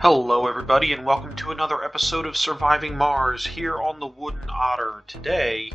Hello, everybody, and welcome to another episode of Surviving Mars here on the Wooden Otter. Today,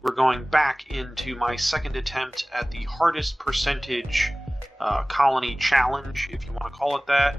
we're going back into my second attempt at the hardest percentage uh, colony challenge, if you want to call it that.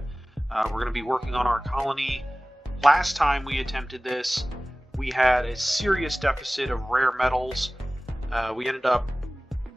Uh, we're going to be working on our colony. Last time we attempted this, we had a serious deficit of rare metals. Uh, we ended up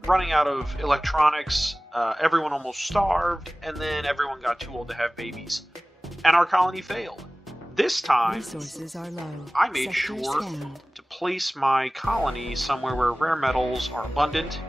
running out of electronics. Uh, everyone almost starved, and then everyone got too old to have babies and our colony failed. This time, Resources are low. I made Sector sure scanned. to place my colony somewhere where rare metals are abundant,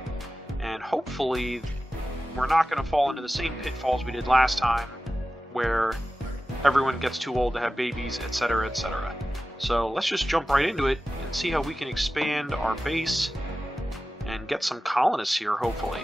and hopefully, we're not going to fall into the same pitfalls we did last time, where everyone gets too old to have babies, etc., etc. So let's just jump right into it and see how we can expand our base and get some colonists here, hopefully.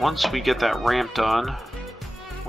Once we get that ramp done,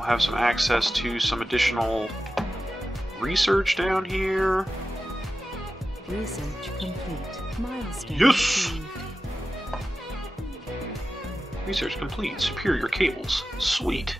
have some access to some additional research down here. Research complete. Milestone Yes! achieved. Research complete. Superior cables. Sweet.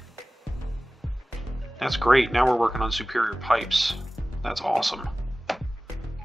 That's great. Now we're working on superior pipes. That's awesome.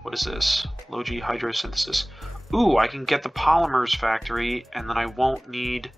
What is this? Low G hydrosynthesis. Ooh, I can get the polymers factory, and then I won't need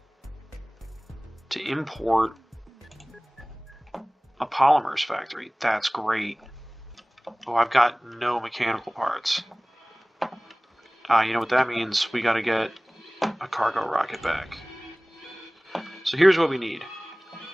to import a polymers factory. That's great. Oh, I've got no mechanical parts. Uh, you know what that means? We gotta get a cargo rocket back. So here's what we need.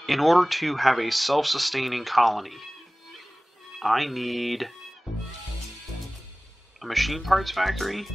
In order to have a self-sustaining colony, I need a machine parts factory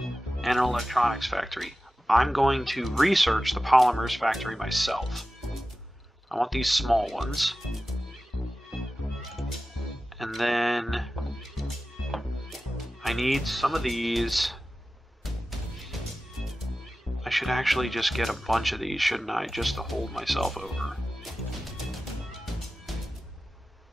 and an electronics factory. I'm going to research the polymers factory myself. I want these small ones. And then I need some of these. I should actually just get a bunch of these, shouldn't I? Just to hold myself over.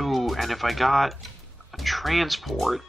Ooh, and if I got a transport,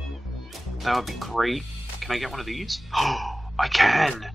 that would be great. Can I get one of these? Oh, I can!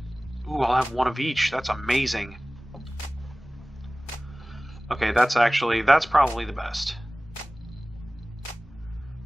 Ooh, I'll have one of each. That's amazing. Okay, that's actually, that's probably the best.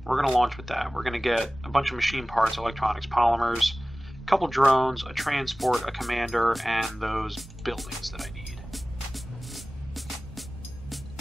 We're going to launch with that. We're going to get a bunch of machine parts, electronics, polymers, a couple drones, a transport, a commander, and those buildings that I need.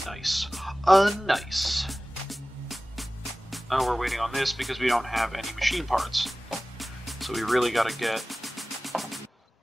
Nice. Uh, nice. Oh, we're waiting on this because we don't have any machine parts. So we really got to get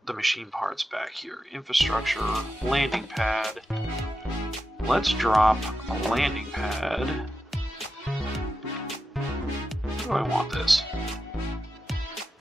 the machine parts back here. Infrastructure, landing pad. Let's drop a landing pad. Where do I want this?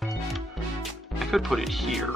I could put it here.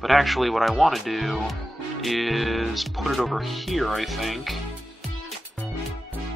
But actually what I want to do is put it over here, I think.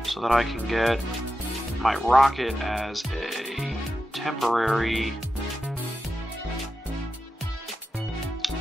So that I can get my rocket as a temporary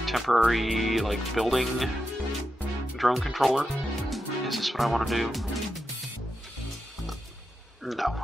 temporary like building drone controller. Is this what I want to do? No,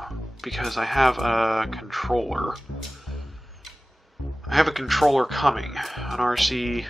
because I have a controller. I have a controller coming, an RC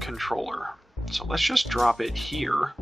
controller. So let's just drop it here.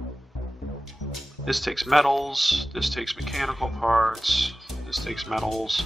This takes metals, this takes mechanical parts, this takes metals,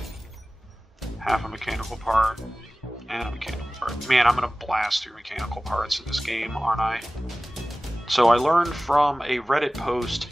half a mechanical part, and a mechanical part. Man, I'm gonna blast through mechanical parts in this game, aren't I? So I learned from a Reddit post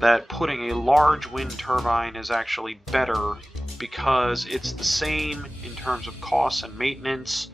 that putting a large wind turbine is actually better because it's the same in terms of costs and maintenance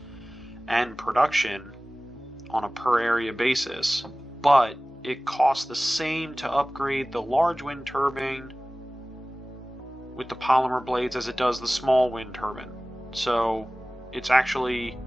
and production on a per area basis, but it costs the same to upgrade the large wind turbine with the polymer blades as it does the small wind turbine. So it's actually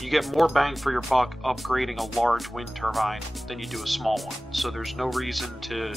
you get more bang for your buck upgrading a large wind turbine than you do a small one. So there's no reason to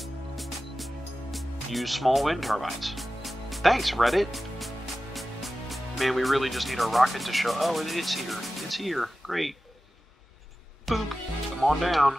use small wind turbines. Thanks, Reddit. Man, we really just need our rocket to show. Oh, it's here. It's here. Great. Boop. Come on down.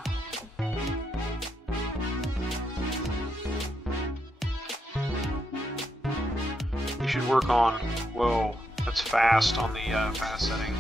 We should work on. Whoa, that's fast on the uh, fast setting.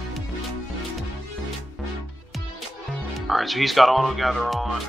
Alright, so he's got auto gather on.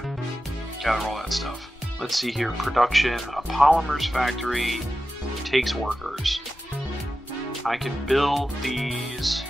gather all that stuff. Let's see here. Production. A polymers factory takes workers. I can build these.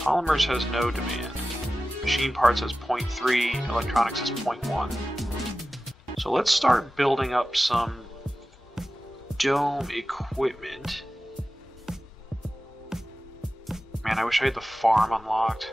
Polymers has no demand. Machine parts has 0.3, electronics has 0.1. So let's start building up some dome equipment. Man, I wish I had the farm unlocked.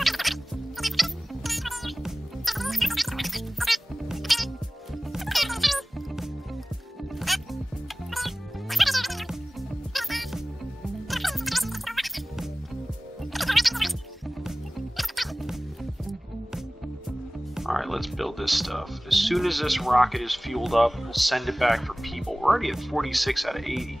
Alright, let's build this stuff. As soon as this rocket is fueled up, we'll send it back for people. We're already at 46 out of 80.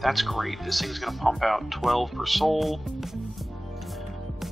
That's great. This thing's going to pump out 12 per sol.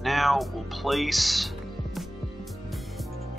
Now we'll place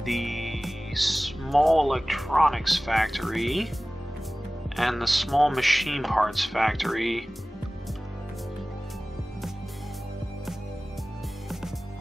the small electronics factory and the small machine parts factory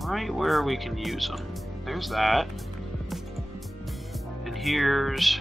right where we can use them. There's that. And here's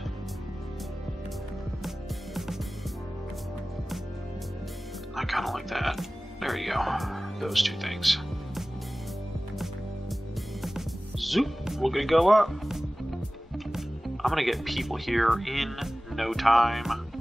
I kind of like that. There you go. Those two things. Zoop. We're gonna go up. I'm gonna get people here in no time.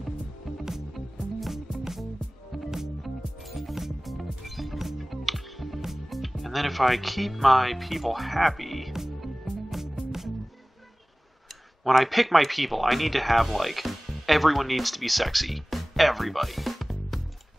And then if I keep my people happy, when I pick my people, I need to have like everyone needs to be sexy. Everybody.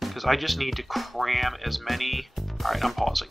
Because I just need to cram as many. Alright, I'm pausing.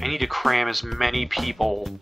I need to cram as many people,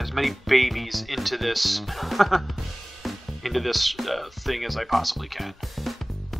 as many babies into this, into this uh, thing as I possibly can.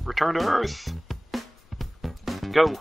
Return to Earth. Go.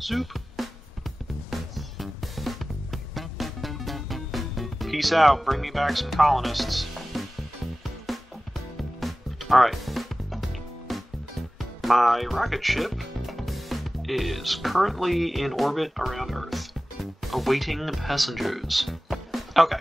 Zoop. Peace out. Bring me back some colonists. Alright. My rocket ship is currently in orbit around Earth, awaiting passengers. Okay.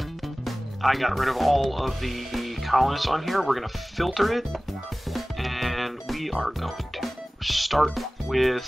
I got rid of all of the colonists on here. We're going to filter it, and we are going to start with.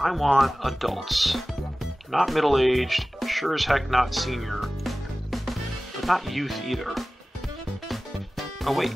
I want adults. Not middle aged, sure as heck not senior, but not youth either. Oh, wait.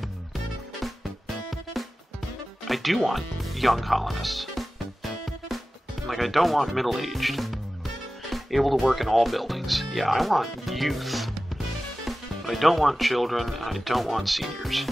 I do want young colonists. Like, I don't want middle aged. Able to work in all buildings. Yeah, I want youth. But I don't want children, and I don't want seniors.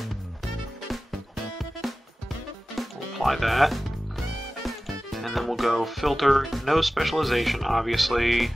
We'll apply that. And then we'll go filter, no specialization, obviously.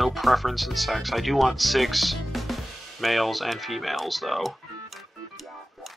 No preference in sex. I do want six males and females, though.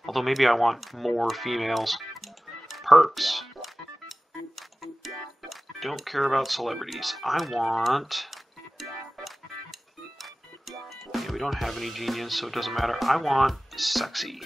Although maybe I want more females. Perks. Don't care about celebrities. I want... Yeah, we don't have any genius, so it doesn't matter. I want sexy.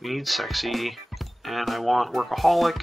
We need sexy. And I want workaholic.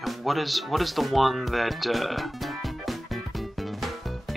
And what is what is the one that uh,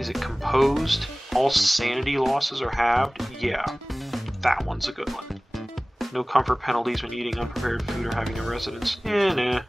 is it composed? All sanity losses are halved. Yeah, that one's a good one. No comfort penalties when eating unprepared food or having a residence. Eh, nah.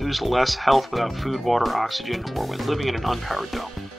Lose less health without food, water, oxygen, or when living in an unpowered dome.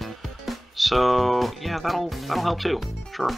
So yeah, that'll that'll help too. Sure.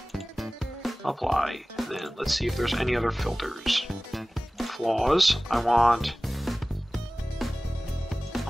Apply. And then let's see if there's any other filters. Flaws. I want.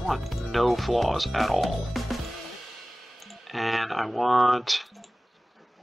I want no flaws at all. And I want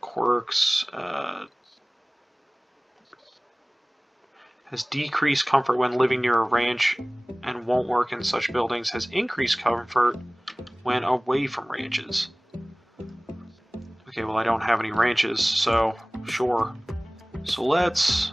quirks. Uh, has decreased comfort when living near a ranch and won't work in such buildings. Has increased comfort when away from ranches. Okay, well, I don't have any ranches, so sure. So let's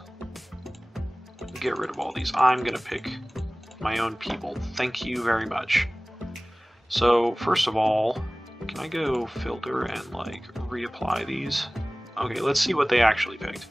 get rid of all these. I'm to pick my own people. Thank you very much. So, first of all, Can I go filter and like reapply these? Okay, let's see what they actually picked.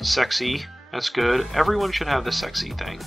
Sexy, that's good. Everyone should have the sexy thing.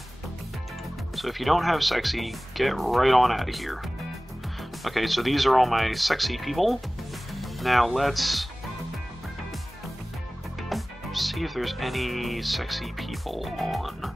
So if you don't have sexy, get right on out of here. Okay, so these are all my sexy people. Now let's see if there's any sexy people on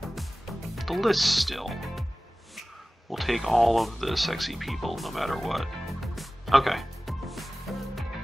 the list still. We'll take all of the sexy people no matter what. Okay.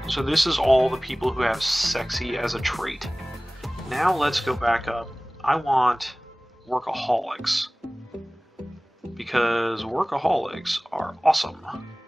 So this is all the people who have sexy as a trait. Now let's go back up. I want workaholics. Because workaholics are awesome.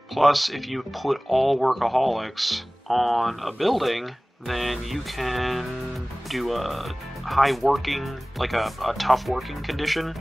Plus, if you put all workaholics on a building, then you can do a high working, like a, a tough working condition,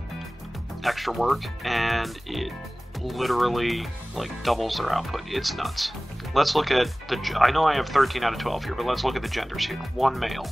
extra work, and it literally like doubles their output. It's nuts. Let's look at the. I know I have 13 out of 12 here, but let's look at the genders here. One male,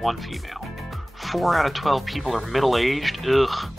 one female. Four out of 12 people are middle aged. Ugh.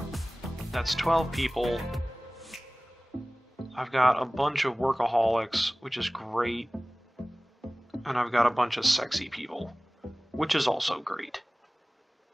That's 12 people. I've got a bunch of workaholics, which is great. And I've got a bunch of sexy people, which is also great.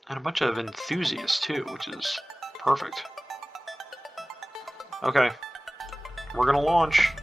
And a bunch of enthusiasts, too, which is perfect. Okay, we're gonna launch.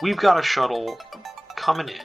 We've got a shuttle coming in.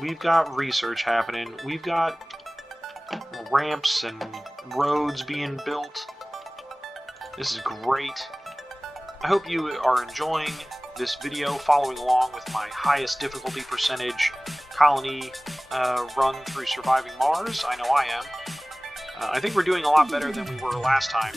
We've got research happening. We've got ramps and roads being built. This is great. I hope you are enjoying this video, following along with my highest difficulty percentage colony uh, run through surviving Mars. I know I am. Uh, I think we're doing a lot better than we were last time.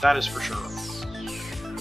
That is for sure.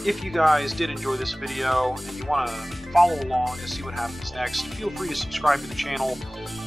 If you guys did enjoy this video and you want to follow along to see what happens next, feel free to subscribe to the channel,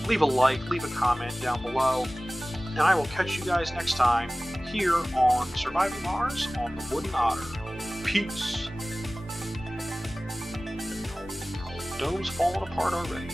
leave a like, leave a comment down below, and I will catch you guys next time here on Surviving Mars on the Wooden Otter. Peace. Dome's falling apart already.